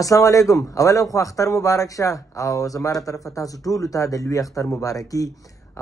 السلام علیکم اولا خو اختر مبارک شه او زماره طرفه تاسو ټول ته د لوی اختر مبارکي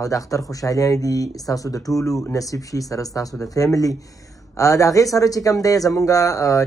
او د اختر خوشحالیان دي تاسو د ټولو نصیب شي سره تاسو د فیملی دا غي سره چې کم دی زمونږه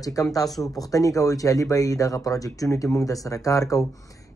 چې کم تاسو پښتني کوي چې علي بای دغه پروجیکټونو کې مونږ د سره کار کوو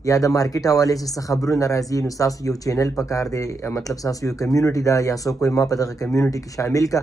یا د مارکیټ حواله سي څه خبرونه راځي نو تاسو یو چینل پکار دی مطلب تاسو یو کمیونټي دا یا سو کوی ما په دغه کمیونټي کې شامل کا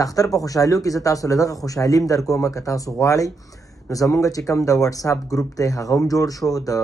د اختر په خوشحالو کې زه تاسو له دغه خوشحالیم در کوم که تاسو غواړئ نو زمونږ چې کم د واتس اپ ګروپ ته هغه هم جوړ شو د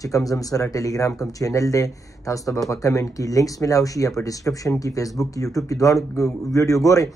چې کم زم سره ټلګرام کم چینل دی تاسو ته په کمنټ کې لینکس ملاو شي یا په ډسکرپشن کې فیسبوک کې یوټیوب کې دواړو ویډیو ګورئ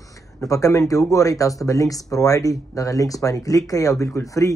نو په کمنټ کې وګورئ تاسو ته به لینکس پرووایډي دغه لینکس باندې کلیک کړئ او بالکل فری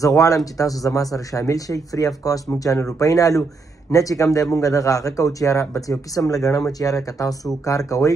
زه غواړم چې تاسو زما سره شامل شئ فری اف کاست موږ چانه روپۍ نه الو نه چې کم دی موږ دغه هغه کو چې یاره بس یو قسم له ګڼم چې یاره که تاسو کار کوئ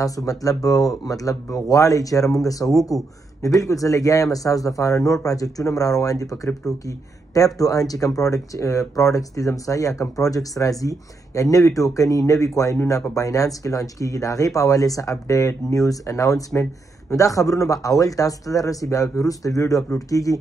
تاسو مطلب مطلب غواړئ چې یاره موږ څه وکړو نو بالکل زه لګیا یم ستاسو دپاره نور پروجیکټونه هم را روان دي په کرپټو کې ټیپ ټو ان چې کوم پروډکټ پروډکټس دي زم سره یا کوم پروجیکټس راځي یا نوي ټوکني نوي کوینونه په باینانس کې لانچ کیږي د هغې په حواله سره اپډیټ نیوز اناونسمنټ نو دا خبرونه به اول تاسو ته درسي بیا به وروسته ویډیو اپلوډ کیږي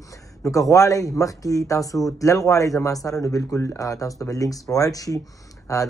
نو که غواړئ مخکې تاسو تلل غواړئ زما سره نو بالکل تاسو ته به لینکس پرووایډ شي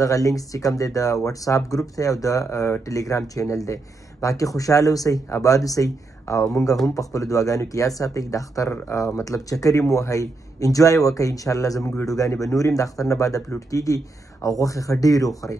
دغه لینکس چې کوم دی د واتساپ ګروپ دی او د ټلیګرام چینل دی باقي خوشاله اوسئ آباد اوسئ او مونږ هم په خپل دعاګانو کې یاد ساتئ د اختر مطلب چکرې مو هي انجوای وکړئ ان شاء الله زموږ ویډیوګانې به نوریم د اختر نه بعد اپلوډ کیږي او غوښه خډې روخري